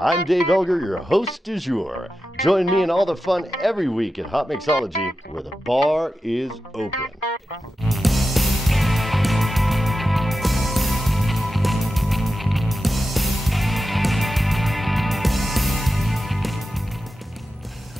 I'm Dave Elger, your host du jour. Join me in all the fun every week at Hot Mixology, where the bar is open.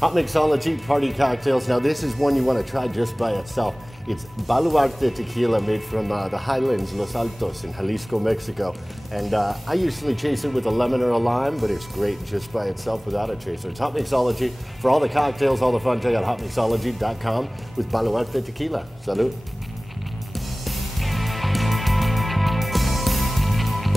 Hot Mixology Party Cocktails. Now, this is one you want to try just by itself. It's Baluarte tequila made from uh, the highlands, Los Altos in Jalisco, Mexico. And uh, I usually chase it with a lemon or a lime, but it's great just by itself without a chaser. It's Hot Mixology. For all the cocktails, all the fun, check out hotmixology.com with Baluarte tequila. Salud.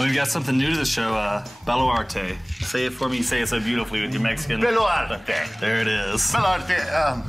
We've got something new to the show, uh, Baluarte. Say it for me. You Say it so beautifully with your Mexican. Baluarte. There it is. Baluarte. Um,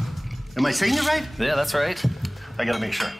am I saying it right? Yeah, that's right. I gotta make sure.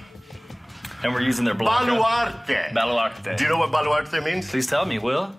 And we're using their Blanca. Baluarte. Baluarte. Do you know what baluarte means? Please tell me, Will.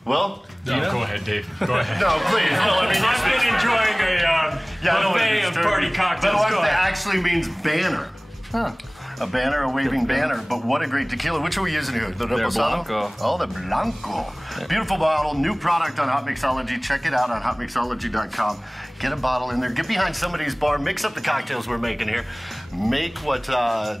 Well, No, go ahead, Dave. Go ahead. no, please. Well, I mean, I've been enjoying a um, yeah, I don't wanna buffet of disturb party cocktails. Go Baluarte ahead. actually means banner. Huh. A banner, a waving banner. But what a great tequila. Which are we using here? The Reposado? Blanco. Oh, the Blanco. Beautiful bottle, new product on Hot Mixology. Check it out on hotmixology.com. Get a bottle in there. Get behind somebody's bar. Mix up the cocktails we're making here. Make what, uh,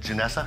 Janessa?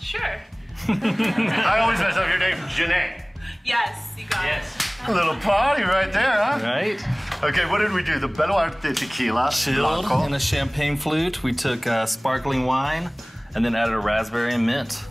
Sure. I always mess up your name, Janae. Yes, you got it. A little party right there, huh? Right. Okay, what did we do? The Baluarte tequila. Chilled Blanco. in a champagne flute. We took uh, sparkling wine and then added a raspberry and mint.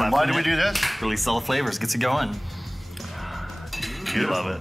And why do we do this? Release all the flavors. Gets it going. You love it.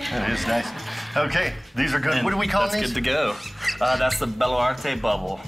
It is nice. Okay, these are good. And what do we call that's these? good to go. Uh, that's the Baluarte bubble.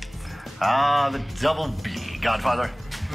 Ah, the double B. Godfather.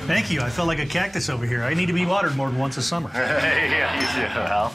Thank you. I felt like a cactus over here. I need to be watered more than once a summer. Yeah, you too, Al.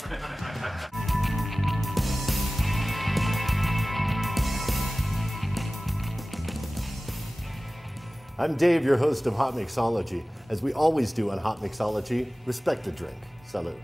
I'm Dave, your host of Hot Mixology. As we always do on Hot Mixology, respect the drink. Salud.